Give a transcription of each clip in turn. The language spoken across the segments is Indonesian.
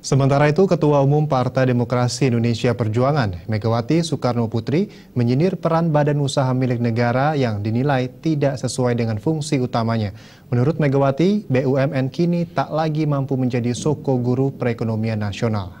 Sementara itu, Ketua Umum Partai Demokrasi Indonesia Perjuangan, Megawati Soekarno Putri, menyindir peran badan usaha milik negara yang dinilai tidak sesuai dengan fungsi utamanya. Menurut Megawati, BUMN kini tak lagi mampu menjadi soko guru perekonomian nasional.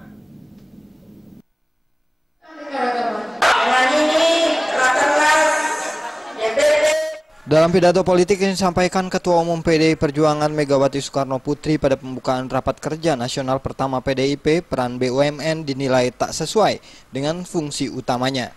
Dalam pidato politik yang disampaikan Ketua Umum PDI Perjuangan Megawati Soekarno Putri pada pembukaan rapat kerja nasional pertama PDIP, peran BUMN dinilai tak sesuai dengan fungsi utamanya.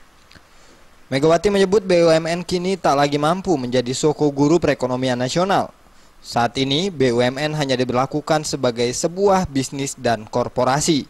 Megawati menyebut BUMN kini tak lagi mampu menjadi soko guru perekonomian nasional. Saat ini BUMN hanya diberlakukan sebagai sebuah bisnis dan korporasi.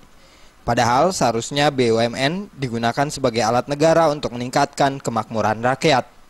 Padahal seharusnya BUMN digunakan sebagai alat negara untuk meningkatkan kemakmuran rakyat.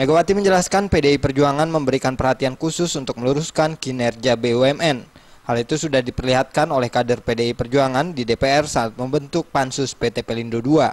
Megawati menjelaskan PDI Perjuangan memberikan perhatian khusus untuk meluruskan kinerja BUMN. Hal itu sudah diperlihatkan oleh kader PDI Perjuangan di DPR saat membentuk Pansus PT Pelindo II.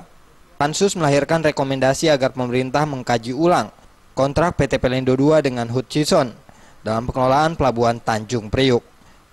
Pansus melahirkan rekomendasi agar pemerintah mengkaji ulang kontrak PT Pelindo II dengan Hutchison dalam pengelolaan pelabuhan Tanjung Priuk.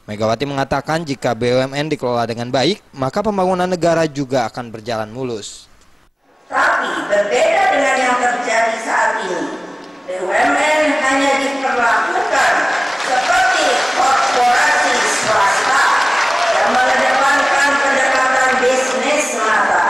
Megawati mengatakan jika BUMN dikelola dengan baik, maka pembangunan negara juga akan berjalan mulus. Tapi berbeda dengan yang terjadi saat ini, BUMN hanya diperlakukan seperti korporasi swasta yang mengedepankan pendekatan bisnis semata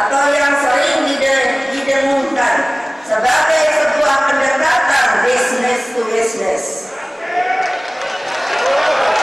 atau yang sering didengungkan sebagai sebuah pendekatan bisnis to bisnis.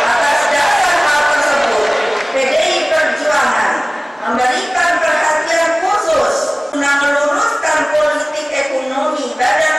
Atas dasar hal tersebut, PDI Perjuangan memberikan perhatian khusus guna meluruskan politik ekonomi badan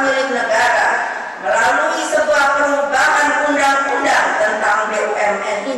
milik negara melalui sebuah perubahan undang-undang tentang BUMN ini.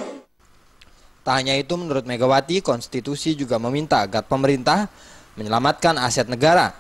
Tak hanya itu, menurut Megawati, konstitusi juga meminta agar pemerintah menyelamatkan aset negara.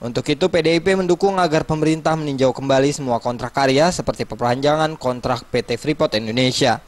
Untuk itu, PDIP mendukung agar pemerintah meninjau kembali semua kontrak karya seperti perpanjangan kontrak PT Freeport Indonesia.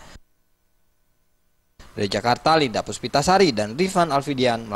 Dari Jakarta, Linda Puspitasari dan Rifan Alfidian